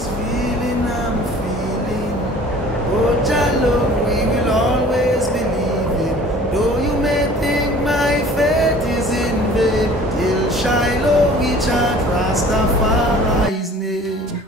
this feeling I'm feeling. Oh, love we will always believe in. Though you may think my faith is in vain, till Shiloh we chant Rastafari's name.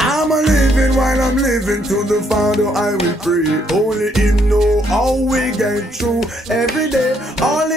I'm a living while I'm living to the Father I will pray. Only Him know how we get through every day. All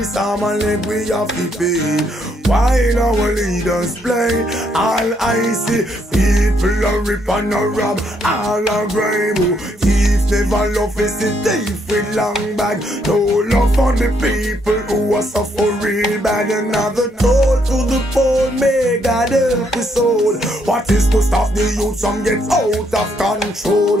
price, I'm a leg we have to pay. While our leaders play, all I see people are rip and a rob, all are grave. Thief never love is a thief with long bag. No love for the people who are suffering bad. Another toll to the poor, may His soul. What is to stop the youth from get out of control?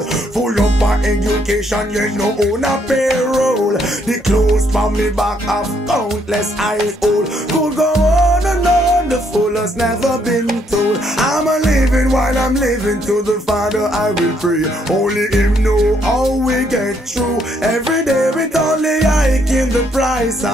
Full up our education, yet no own a payroll. The clothes from me back of countless I old. Could go on and on, the fool has never been told. I'm a living while I'm living to the Father I will pray. Only Him know how we get through. Every day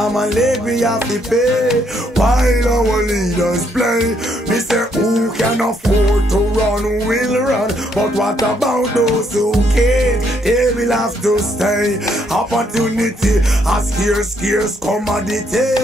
I'm a leg we have to pay. While our leaders play, me say who can afford to run will run. But what about those who can't? They will have to stay. Opportunity, a scarce, scarce commodity.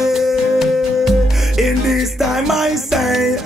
In this time I say,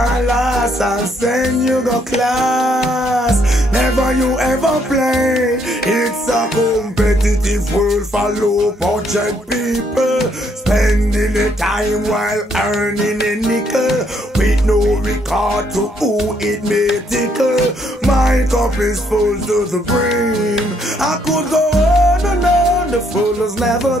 her last and send you go class, never you ever play. It's a competitive world for low budget people, spending the time while earning a nickel with no regard to who it may tickle. My cup is full to the brim. I could go on and on, the fool has never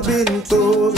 been told.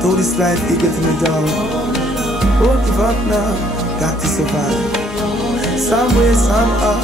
Through this life, you get me down. Up now, got to survive. Some somehow.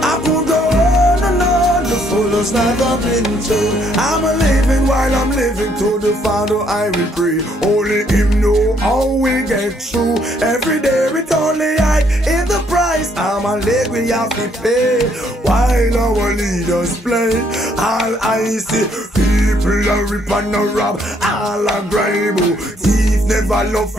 I could go on and on, the fool has never been told. I'm a living while I'm living to the Father I will pray. Only Him know how we get through. Every day with only I in the price. I'm a leg we have to pay. While our leaders play, all I see are rip and a rob, all are grime. Thief never love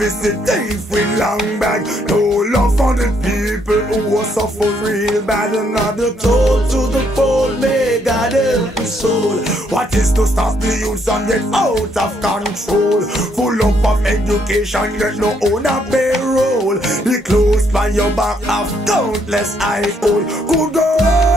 is the thief with long bag. No love for the people who are suffer real bad. Another toll to the poor, may God help his soul. What is to stop the youth and get out of control? Full up of education, get no own a payroll. The clothes by your back have countless I own. Could go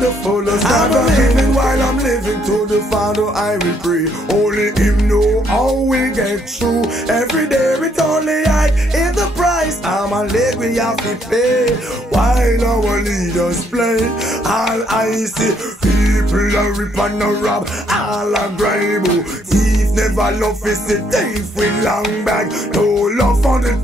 the fullest I'm living while I'm living to the Father I will pray. Only Him know how we get through. Every day with only I in the price. I'm a leg we have to pay. While our leaders play, all I see people are rip and a rob, all are grime. Thief never love is the thief with long bag. No love for the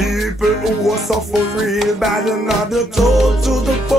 people who are suffer real bad. Another toll to the poor,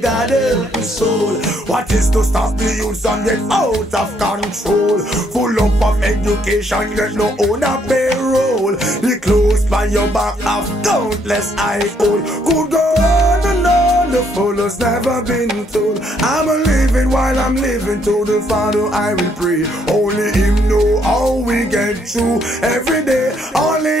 God help his soul. What is to stop the youth and get out of control? Full up of education, get no own a payroll. The clothes by your back have countless I own. Could go on and on, the has never been told. I'm a living while I'm living to the Father I will pray. Only Him know how we get through every day. Only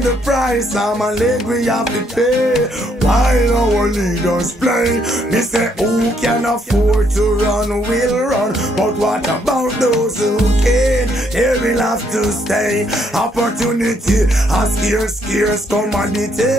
The price. I'm a leg we have to pay. While our leaders play, me say who can afford to run will run. But what about those who can't? They will have to stay. Opportunity, a scarce, scarce commodity.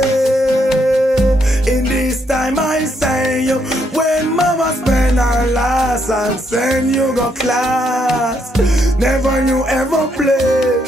In this time I say you, when mama spend her last and send you go class, never you ever play.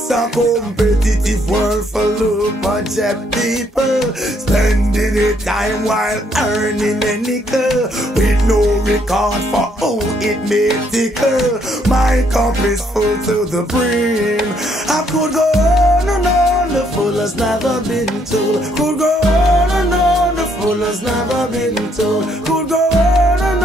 It's a competitive world for low budget people, spending the time while earning a nickel with no regard for who it may tickle. My cup is full to the brim. I could go on and on, the fool has never been told. Could go on and on, the fool has never been told. Could go on and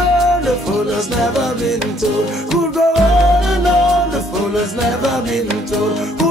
on, the fool has never been told. Could go on and on, the fool has never been told.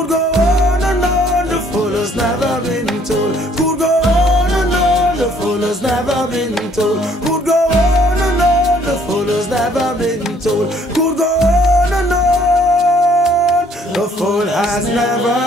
Has never been told. Could go on and on, the fool has never been told. Could go on and on, the fool has never